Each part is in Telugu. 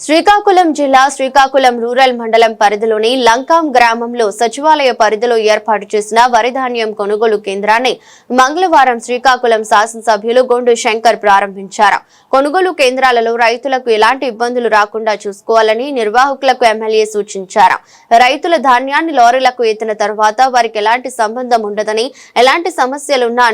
శ్రీకాకుళం జిల్లా శ్రీకాకుళం రూరల్ మండలం పరిధిలోని లంకాం గ్రామంలో సచివాలయ పరిధిలో ఏర్పాటు చేసిన వరి ధాన్యం కొనుగోలు కేంద్రాన్ని మంగళవారం శ్రీకాకుళం శాసనసభ్యులు గొండు శంకర్ ప్రారంభించారు. కొనుగోలు కేంద్రాలలో రైతులకు ఎలాంటి ఇబ్బందులు రాకుండా చూసుకోవాలని నిర్వాహకులకు ఎమ్మెల్యే సూచించారు. రైతుల ధాన్యాన్ని లారీలకు ఎత్తిన తర్వాత వారికి ఎలాంటి సంబంధం ఉండదని ఎలాంటి సమస్యలున్నా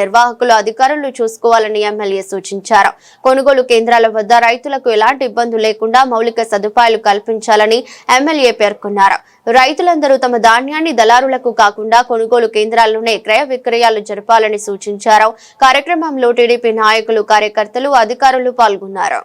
నిర్వాహకులు అధికారులు చూసుకోవాలని ఎమ్మెల్యే సూచించారు. కొనుగోలు కేంద్రాల వద్ద రైతులకు ఎలాంటి ఇబ్బందులు లేకుండా మౌలిక సదుపాయాలు కల్పించాలని ఎమ్మెల్యే పేర్కొన్నారు. రైతులందరూ తమ ధాన్యాన్ని దళారులకు కాకుండా కొనుగోలు కేంద్రాల్లోనే క్రయ విక్రయాలు జరపాలని సూచించారు. కార్యక్రమంలో టీడీపీ నాయకులు కార్యకర్తలు అధికారులు పాల్గొన్నారు.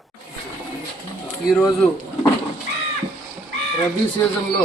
ఈరోజు రబీ సీజన్లో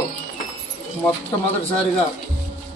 మొట్టమొదటిసారిగా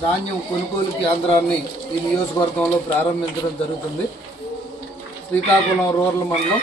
ధాన్యం కొనుగోలు కేంద్రాన్ని ఈ నియోజకవర్గంలో ప్రారంభించడం జరుగుతుంది. శ్రీకాకుళం రూరల్ మండలం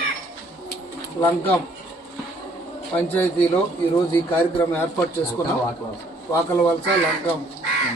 లంకం. పంచాయతీలో ఈరోజు ఈ కార్యక్రమం ఏర్పాటు చేసుకున్నాం. వాకల వలస లంకం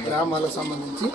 గ్రామాలకు సంబంధించి.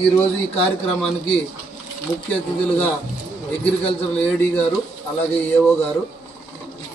ఈరోజు ఈ కార్యక్రమానికి ముఖ్య అతిథులుగా అగ్రికల్చరల్ ఏడీ గారు అలాగే ఏఓ గారు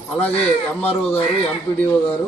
అలాగే ఎంఆర్ఓ గారు ఎంపీడీఓ గారు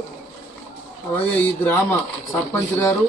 అలాగే ఈ గ్రామ సర్పంచ్ గారు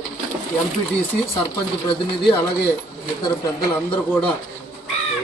ఎంపీటీసీ సర్పంచ్ ప్రతినిధి అలాగే ఇతర పెద్దలందరూ కూడా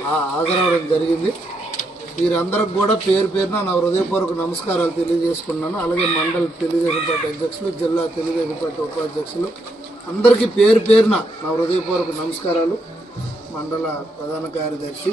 ఆ- హాజరవడం జరిగింది. వీరందరికి కూడా పేరు పేరున నా హృదయపూర్వక నమస్కారాలు తెలియజేసుకున్నాను. అలాగే మండల తెలుగుదేశం పార్టీ అధ్యక్షులు జిల్లా తెలుగుదేశం పార్టీ ఉపాధ్యక్షులు అందరికీ పేరు పేరున నా హృదయపూర్వక నమస్కారాలు. మండల ప్రధాన కార్యదర్శి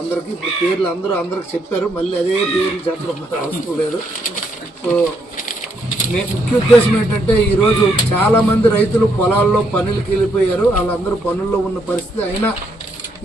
అందరికీ ఇప్పుడు పేర్లు అందరూ అందరికి చెప్పారు. మళ్ళీ అదే పేర్లు చెప్పడం అవసరం లేదు. సో నేను ముఖ్య ఉద్దేశం ఏంటంటే ఈరోజు చాలామంది రైతులు పొలాల్లో పనులకి వెళ్ళిపోయారు. వాళ్ళందరూ పనుల్లో ఉన్న పరిస్థితి అయినా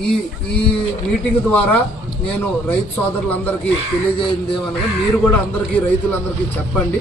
ఈ ఈ మీటింగ్ ద్వారా నేను రైతు సోదరులందరికీ తెలియజేయండి ఏమనగా మీరు కూడా అందరికీ రైతులందరికీ చెప్పండి.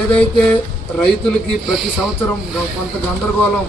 ఏదైతే రైతులకి ప్రతి సంవత్సరం కొంత గందరగోళం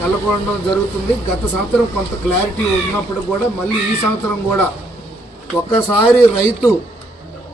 నెలకొనడం జరుగుతుంది గత సంవత్సరం కొంత క్లారిటీ ఉన్నప్పుడు కూడా మళ్ళీ ఈ సంవత్సరం కూడా ఒక్కసారి రైతు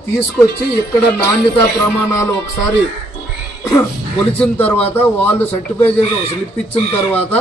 తీసుకొచ్చి ఇక్కడ నాణ్యతా ప్రమాణాలు ఒకసారి కొలిచిన తర్వాత వాళ్ళు సర్టిఫై చేసి ఒక స్లిప్ ఇచ్చిన తర్వాత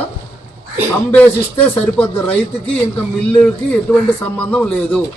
అంబేసిస్తే సరిపోద్ది. రైతుకి ఇంకా మిల్లుకి ఎటువంటి సంబంధం లేదు.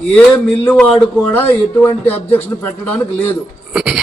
ఏ మిల్లు వాడు కూడా ఎటువంటి అబ్జెక్షన్ పెట్టడానికి లేదు.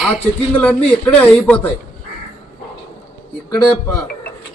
ఆ చెక్కింగ్లన్నీ ఇక్కడే అయిపోతాయి. ఇక్కడే ప-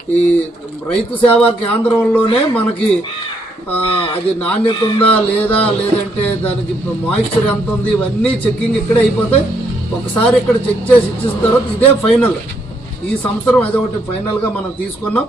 ఈ రైతు సేవా కేంద్రంలోనే మనకి అది నాణ్యత ఉందా లేదా లేదంటే దానికి మాయిశ్చర్ ఎంత ఉంది ఇవన్నీ చెక్కింగ్ ఇక్కడే అయిపోతాయి. ఒకసారి ఇక్కడ చెక్ చేసి ఇచ్చిన తర్వాత ఇదే ఫైనల్. ఈ సంవత్సరం అదొకటి ఫైనల్గా మనం తీసుకున్నాం.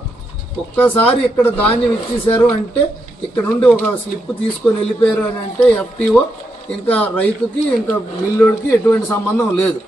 ఒక్కసారి ఇక్కడ ధాన్యం ఇచ్చేసారు అంటే ఇక్కడ నుండి ఒక స్లిప్ తీసుకొని వెళ్ళిపోయారు అని అంటే ఎఫ్టీఓ ఇంకా రైతుకి ఇంకా మిల్లుడికి ఎటువంటి సంబంధం లేదు.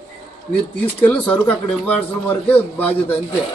మీరు తీసుకెళ్ళి సరుకు అక్కడ ఇవ్వాల్సిన వరకే బాధ్యత అంతే.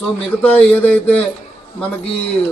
సో మిగతా ఏదైతే మనకి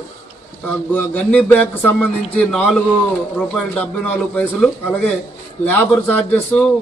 గ- గన్ని బ్యాగ్ సంబంధించి నాలుగు రూపాయలు డెబ్బై నాలుగు పైసలు అలాగే లేబర్ ఛార్జెస్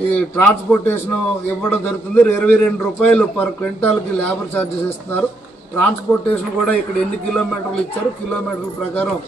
ఈ ట్రాన్స్పోర్టేషన్ ఇవ్వడం జరుగుతుంది. ఇరవై రెండు రూపాయలు పర్ క్వింటాల్కి లేబర్ ఛార్జెస్ ఇస్తున్నారు. ట్రాన్స్పోర్టేషన్ కూడా ఇక్కడ ఎన్ని కిలోమీటర్లు ఇచ్చారు? కిలోమీటర్ల ప్రకారం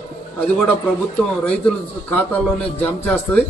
అది కూడా ప్రభుత్వం రైతుల ఖాతాల్లోనే జమ చేస్తుంది.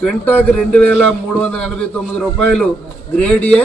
క్వింటాకి రెండు వేల మూడు వందల ఎనభై తొమ్మిది రూపాయలు గ్రేడ్ ఏ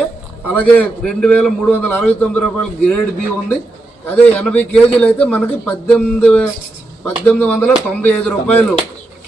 అలాగే రెండు వేల మూడు వందల అరవై తొమ్మిది రూపాయలు గ్రేడ్ బి ఉంది. అదే ఎనభై కేజీలు అయితే మనకి పద్దెనిమిది పద్దెనిమిది వందల తొంభై ఐదు రూపాయలు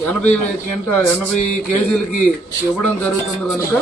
ఎనభై క్వింట ఎనభై కేజీలకి ఇవ్వడం జరుగుతుంది కనుక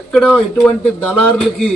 ఎక్కడ ఎటువంటి దళారులకి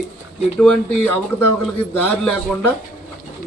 ఎటువంటి అవకతవకలకి దారి లేకుండా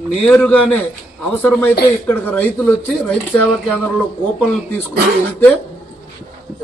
నేరుగానే అవసరమైతే ఇక్కడికి రైతులు వచ్చి రైతు సేవా కేంద్రంలో కూపన్లు తీసుకుని వెళ్తే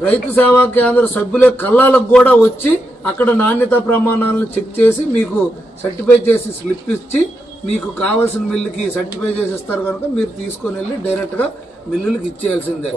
రైతు సేవా కేంద్ర సభ్యులే కళ్ళాలకు కూడా వచ్చి అక్కడ నాణ్యత ప్రమాణాలను చెక్ చేసి మీకు సర్టిఫై చేసి స్లిప్ ఇచ్చి మీకు కావాల్సిన మిల్లుకి సర్టిఫై చేసి ఇస్తారు కనుక మీరు తీసుకొని వెళ్ళి డైరెక్ట్గా మిల్లులకి ఇచ్చేయాల్సిందే.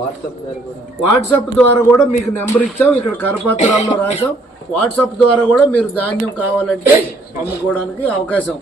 వాట్సాప్ ద్వారా కూడా. మీకు నెంబర్ ఇచ్చాం. ఇక్కడ కరపత్రాల్లో రాసాం వాట్సాప్ ద్వారా కూడా మీరు ధాన్యం కావాలంటే అమ్ముకోవడానికి అవకాశం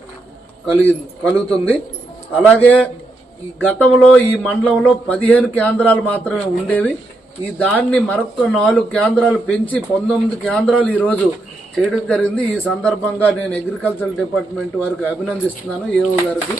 కలిగింది కలుగుతుంది. అలాగే ఈ గతంలో ఈ మండలంలో పదిహేను కేంద్రాలు మాత్రమే ఉండేవి. ఈ దాన్ని మరొక నాలుగు కేంద్రాలు పెంచి పంతొమ్మిది కేంద్రాలు ఈరోజు చేయడం జరిగింది. ఈ సందర్భంగా నేను అగ్రికల్చర్ డిపార్ట్మెంట్ వారికి అభినందిస్తున్నాను ఏఓ గారికి.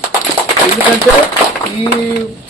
ఎందుకంటే ఈ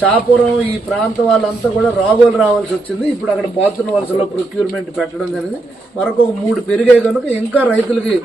చాపురం ఈ ప్రాంత వాళ్ళంతా కూడా రాగోలు రావాల్సి వచ్చింది. ఇప్పుడు అక్కడ బాతున్న వలసలో ప్రొక్యూర్మెంట్ పెట్టడం జరిగింది. మరొక మూడు పెరిగాయి కనుక ఇంకా రైతులకి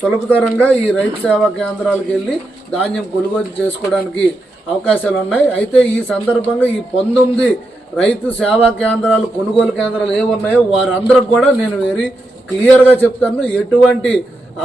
సులభతరంగా ఈ రైతు సేవా కేంద్రాలకు వెళ్ళి ధాన్యం కొనుగోలు చేసుకోవడానికి అవకాశాలు ఉన్నాయి. అయితే ఈ సందర్భంగా ఈ పంతొమ్మిది రైతు సేవా కేంద్రాలు కొనుగోలు కేంద్రాలు ఏమున్నాయో వారందరికి కూడా నేను వెరీ క్లియర్గా చెప్తాను. ఎటువంటి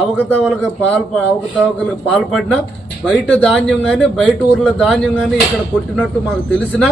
అవకతవలకు పాల్ అవకతవకలకు పాల్పడినా బయట ధాన్యం కానీ బయట ఊర్ల ధాన్యం కానీ ఇక్కడ కొట్టినట్టు మాకు తెలిసిన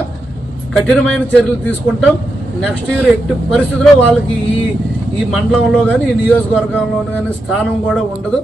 కఠినమైన చర్యలు తీసుకుంటాం. నెక్స్ట్ ఇయర్ ఎట్టి పరిస్థితుల్లో వాళ్ళకి ఈ ఈ మండలంలో కానీ ఈ నియోజకవర్గంలో కానీ స్థానం కూడా ఉండదు.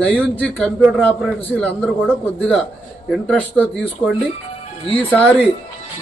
దయించి కంప్యూటర్ ఆపరేటర్స్ వీళ్ళందరూ కూడా కొద్దిగా ఇంట్రెస్ట్తో తీసుకోండి. ఈసారి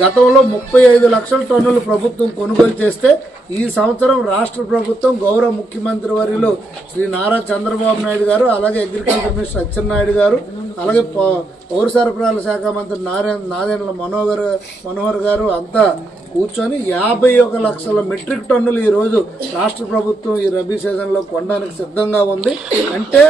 గతంలో ముప్పై ఐదు లక్షల టన్నులు ప్రభుత్వం కొనుగోలు చేస్తే ఈ సంవత్సరం రాష్ట్ర ప్రభుత్వం గౌరవ ముఖ్యమంత్రి వర్యులు శ్రీ నారా చంద్రబాబు నాయుడు గారు అలాగే అగ్రికల్చర్ మినిస్టర్ అచ్చెన్నాయుడు గారు అలాగే పౌ- పౌర సరఫరాల శాఖ మంత్రి నారాయణ నారాయణ మనోహర్ మనోహర్ గారు అంతా కూర్చొని యాభై ఒక లక్షల మెట్రిక్ టన్నులు ఈరోజు రాష్ట్ర ప్రభుత్వం ఈ రబీ సీజన్లో కొనడానికి సిద్ధంగా ఉంది. అంటే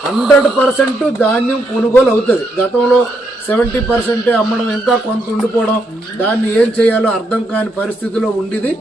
హండ్రెడ్ పర్సెంట్ ధాన్యం కొనుగోలు అవుతుంది. గతంలో సెవెంటీ పర్సెంటే అమ్మడం ఇంకా కొంత ఉండిపోవడం దాన్ని ఏం చేయాలో అర్థం కాని పరిస్థితిలో ఉండిది.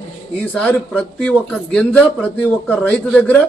ఈసారి ప్రతి ఒక్క గింజ ప్రతి ఒక్క రైతు దగ్గర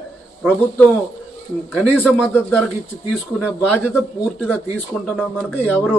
ప్రభుత్వం కనీస మద్దతు ధరకు ఇచ్చి తీసుకునే బాధ్యత పూర్తిగా తీసుకుంటున్నాం కనుక ఎవరు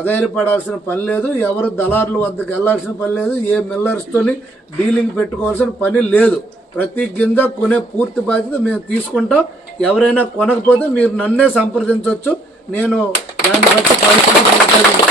అధైర్యపడాల్సిన పని లేదు ఎవరు దళారుల వద్దకు వెళ్ళాల్సిన పని లేదు ఏ మిల్లర్స్తోని డీలింగ్ పెట్టుకోవాల్సిన పని లేదు. ప్రతి గింజ కొనే పూర్తి బాధ్యత మేము తీసుకుంటాం. ఎవరైనా కొనకపోతే మీరు నన్నే సంప్రదించవచ్చు. నేను దాన్ని బట్టి పరిస్థితి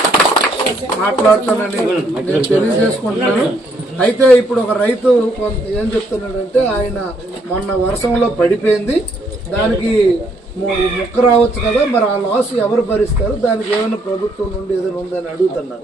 మాట్లాడతానని నేను తెలియజేసుకుంటున్నాను. అయితే ఇప్పుడు ఒక రైతు కొంత ఏం చెప్తున్నాడంటే ఆయన మొన్న వర్షంలో పడిపోయింది. దానికి ము- ముక్క రావచ్చు కదా మరి ఆ లాస్ ఎవరు భరిస్తారు? దానికి ఏమైనా ప్రభుత్వం నుండి ఏదైనా ఉందని అడుగుతున్నారు.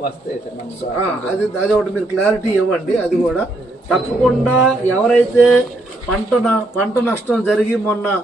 అది అది ఒకటి మీరు క్లారిటీ ఇవ్వండి అది కూడా. తప్పకుండా ఎవరైతే పంట న- పంట నష్టం జరిగి మొన్న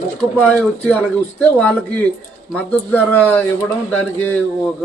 ముక్కుపాయ వచ్చి అలాగే వస్తే వాళ్ళకి మద్దతు ధర ఇవ్వడం దానికి ఒక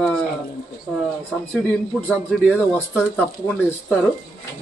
సబ్సిడీ ఇన్పుట్ సబ్సిడీ ఏదో వస్తుంది తప్పకుండా ఇస్తారు.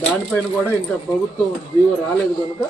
దానిపైన కూడా ఇంకా ప్రభుత్వం జీవో రాలేదు కనుక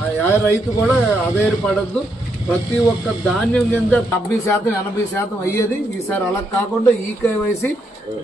ఆ యా రైతు కూడా అధైర్యపడద్దు ప్రతి ఒక్క ధాన్యం కింద డెబ్బై శాతం ఎనభై శాతం అయ్యేది. ఈసారి అలా కాకుండా ఈ కేవైసీ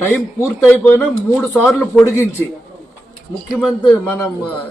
టైం పూర్తయిపోయినా మూడు సార్లు పొడిగించి ముఖ్యమంత్రి మన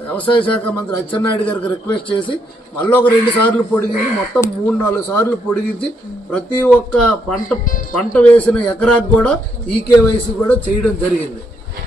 వ్యవసాయ శాఖ మంత్రి అచ్చెన్నాయుడు గారికి రిక్వెస్ట్ చేసి మళ్ళీ ఒక రెండు సార్లు పొడిగించి మొత్తం మూడు నాలుగు సార్లు పొడిగించి ప్రతి ఒక్క పంట పంట వేసిన ఎకరాకు కూడా ఈకేవైసీ కూడా చేయడం జరిగింది.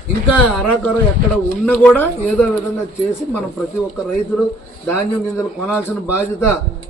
ఇంకా అరాకరం ఎక్కడ ఉన్నా కూడా ఏదో విధంగా చేసి మనం ప్రతి ఒక్క రైతులు ధాన్యం గింజలు కొనాల్సిన బాధ్యత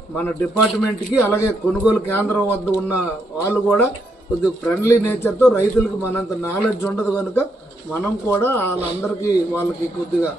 మన డిపార్ట్మెంట్కి అలాగే కొనుగోలు కేంద్రం వద్ద ఉన్న వాళ్ళు కూడా కొద్దిగా ఫ్రెండ్లీ నేచర్తో రైతులకు మనంత నాలెడ్జ్ ఉండదు కనుక మనం కూడా వాళ్ళందరికీ వాళ్ళకి కొద్దిగా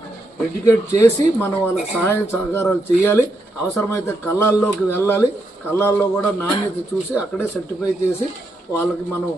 ఎడ్యుకేట్ చేసి మనం వాళ్ళకి సహాయ సహకారాలు చేయాలి. అవసరమైతే కళ్ళాల్లోకి వెళ్ళాలి. కళ్ళాల్లో కూడా నాణ్యత చూసి అక్కడే సర్టిఫై చేసి వాళ్ళకి మనం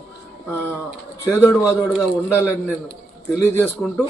చేదోడు వాదోడుగా ఉండాలని నేను తెలియజేసుకుంటూ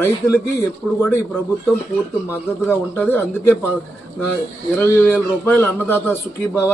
రైతులకి ఎప్పుడు కూడా ఈ ప్రభుత్వం పూర్తి మద్దతుగా ఉంటుంది. అందుకే ప ఇరవై వేల రూపాయలు అన్నదాత సుఖీభావ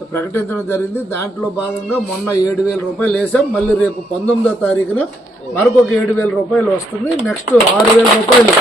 ప్రకటించడం జరిగింది. దాంట్లో భాగంగా మొన్న ఏడు వేల రూపాయలు వేసాం. మళ్ళీ రేపు పంతొమ్మిదో తారీఖున మరొక ఏడు వేల రూపాయలు వస్తుంది. నెక్స్ట్ ఆరు వేల రూపాయలు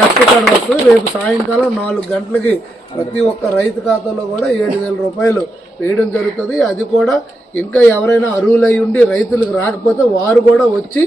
నెక్స్ట్ కార్డు వస్తుంది. రేపు సాయంకాలం నాలుగు గంటలకి ప్రతి ఒక్క రైతు ఖాతాలో కూడా ఏడు వేల రూపాయలు వేయడం జరుగుతుంది. అది కూడా ఇంకా ఎవరైనా అర్హులై ఉండి రైతులకు రాకపోతే వారు కూడా వచ్చి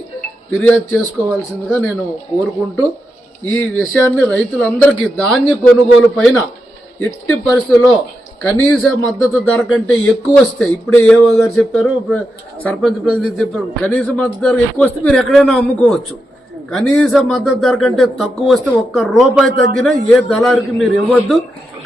ఫిర్యాదు చేసుకోవాల్సిందిగా నేను కోరుకుంటూ ఈ విషయాన్ని రైతులందరికీ ధాన్య కొనుగోలు పైన ఎట్టి పరిస్థితుల్లో కనీస మద్దతు ధర కంటే ఎక్కువ వస్తే ఇప్పుడే ఏవో గారు చెప్పారు సర్పంచ్ ప్రతినిధి చెప్పారు కనీస మద్దతు ధర ఎక్కువ వస్తే మీరు ఎక్కడైనా అమ్ముకోవచ్చు. కనీస మద్దతు ధర కంటే తక్కువ వస్తే ఒక్క రూపాయి తగ్గినా ఏ దళారికి మీరు ఇవ్వద్దు.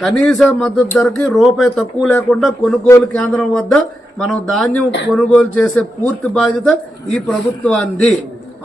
కనీస మద్దతు ధరకి రూపాయి తక్కువ లేకుండా కొనుగోలు కేంద్రం వద్ద మనం ధాన్యం కొనుగోలు చేసే పూర్తి బాధ్యత ఈ ప్రభుత్వాన్ని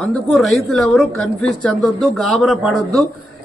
అందుకు రైతులు ఎవరు కన్ఫ్యూజ్ చెందొద్దు గాబరా పడొద్దు.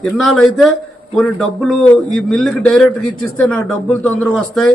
ఇన్నాళ్ళైతే కొన్ని డబ్బులు ఈ మిల్లుకి డైరెక్ట్గా ఇచ్చిస్తే నాకు డబ్బులు తొందరగా వస్తాయి.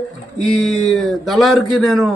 ఈ దళారికి నేను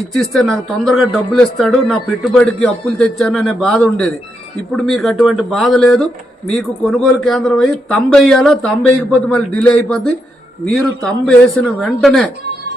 ఇచ్చిస్తే నాకు తొందరగా డబ్బులు ఇస్తాడు. నా పెట్టుబడికి అప్పులు తెచ్చాను అనే బాధ ఉండేది. ఇప్పుడు మీకు అటువంటి బాధ లేదు. మీకు కొనుగోలు కేంద్రం అయ్యి తంబ వేయాలా? తంబ వేయకపోతే మళ్ళీ డిలే అయిపోద్ది. మీరు తంబ వేసిన వెంటనే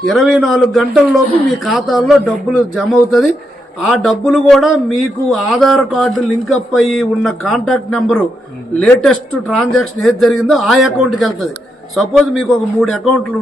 ఇరవై నాలుగు గంటల లోపు మీ ఖాతాల్లో డబ్బులు జమ అవుతుంది. ఆ డబ్బులు కూడా మీకు ఆధార్ కార్డు లింక్ అప్ అయ్యి ఉన్న కాంటాక్ట్ నెంబరు లేటెస్ట్ ట్రాన్సాక్షన్ ఏది జరిగిందో ఆ అకౌంట్కి వెళ్తుంది. సపోజ్ మీకు ఒక మూడు అకౌంట్లు